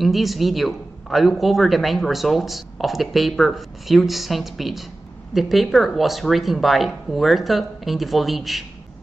In this video, I will cover the main results of the paper Field Centipede. The paper was written by Huerta and Volij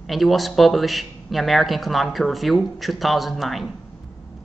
and it was published in American Economic Review 2009.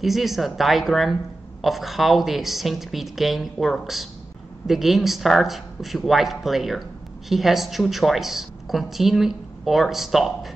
This is a diagram of how the centipede game works. The game starts with a white player. He has two choices, continue or stop.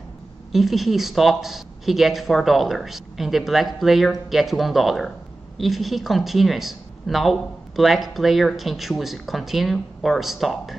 If he stops, he gets $4 and the black player gets $1. If he continues, now black player can choose continue or stop.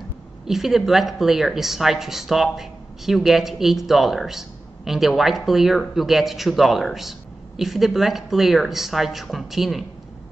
If the black player decides to stop, he'll get $8 and the white player will get $2. If the black player decides to continue,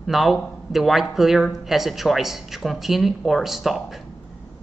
now the white player has a choice to continue or stop.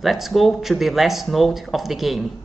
Let's go to the last node of the game.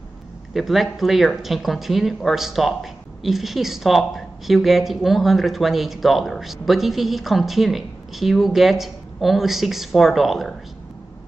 The black player can continue or stop. If he stop, he'll get $128. But if he continue, he will get only $64.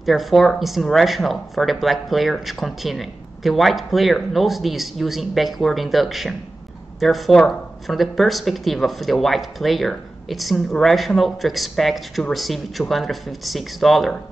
Therefore, it's irrational for the black player to continue. The white player knows this using backward induction. Therefore, from the perspective of the white player, it's irrational to expect to receive $256.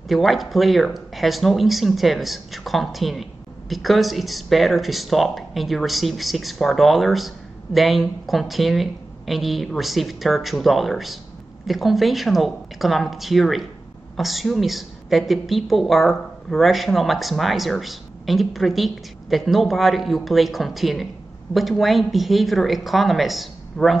The white player has no incentives to continue because it's better to stop and you receive $64 than continue and you receive $32. The conventional economic theory assumes that the people are rational maximizers and predict that nobody will play continue. But when behavioral economists run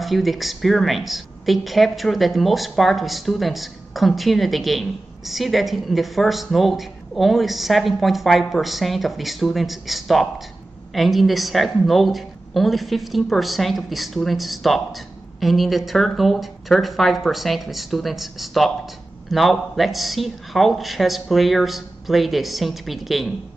field experiments, they capture that the most part of students continue the game. See that in the first node, only 7.5% of the students stopped. And in the second node, only 15% of the students stopped. And in the third node, 35% of the students stopped. Now let's see how chess players play the centipede game.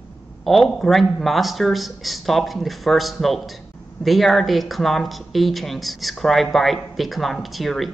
All grandmasters stopped in the first node. They are the economic agents described by the economic theory.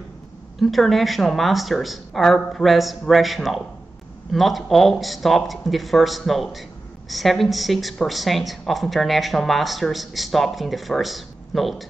International masters are less rational. Not all stopped in the first node. 76% of international masters stopped in the first note.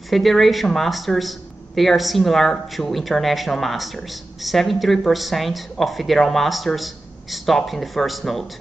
Federation masters, they are similar to international masters. 73% of federal masters stopped in the first note.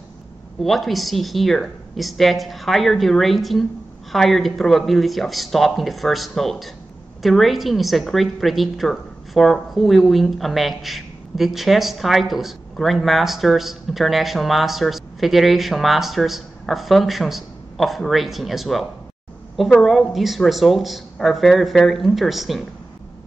What we see here is that higher the rating, higher the probability of stopping the first note. The rating is a great predictor for who will win a match. The chess titles, Grandmasters, International Masters, Federation Masters, are functions of rating as well. Overall, these results are very, very interesting.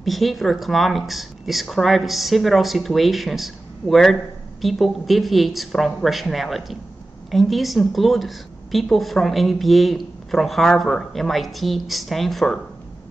Behavioral economics describes several situations where people deviate from rationality. And this includes people from MBA from Harvard, MIT, Stanford,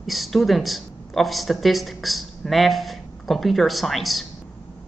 students of statistics, math, computer science.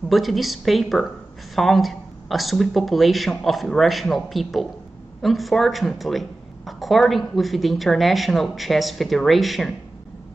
But this paper found a subpopulation of irrational people. Unfortunately, according with the International Chess Federation,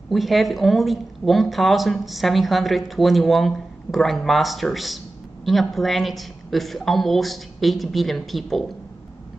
we have only 1,721 grandmasters in a planet with almost 8 billion people.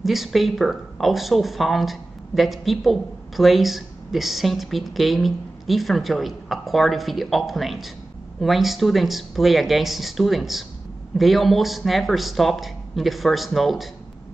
This paper also found that people plays the centipede game differently according to the opponent. When students play against students, they almost never stopped in the first note.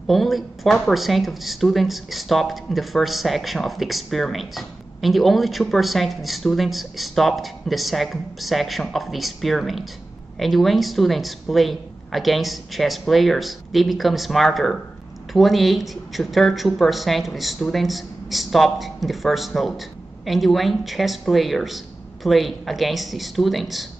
Only 4% of the students stopped in the first section of the experiment, and only 2% of the students stopped in the second section of the experiment. And when students play against chess players, they become smarter 28 to 32% of the students stopped in the first note. And when chess players play against the students,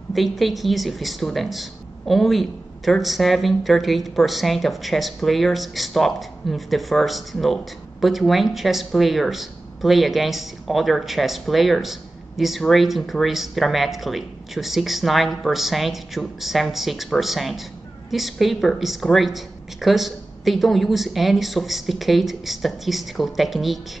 they take easy students. Only 37-38% of chess players stopped in the first note. But when chess players play against other chess players, this rate increased dramatically to 69% to 76%. This paper is great because they don't use any sophisticated statistical technique,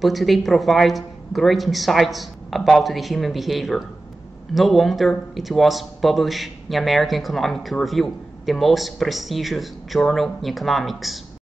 but they provide great insights about the human behavior. No wonder it was published in American Economic Review, the most prestigious journal in economics.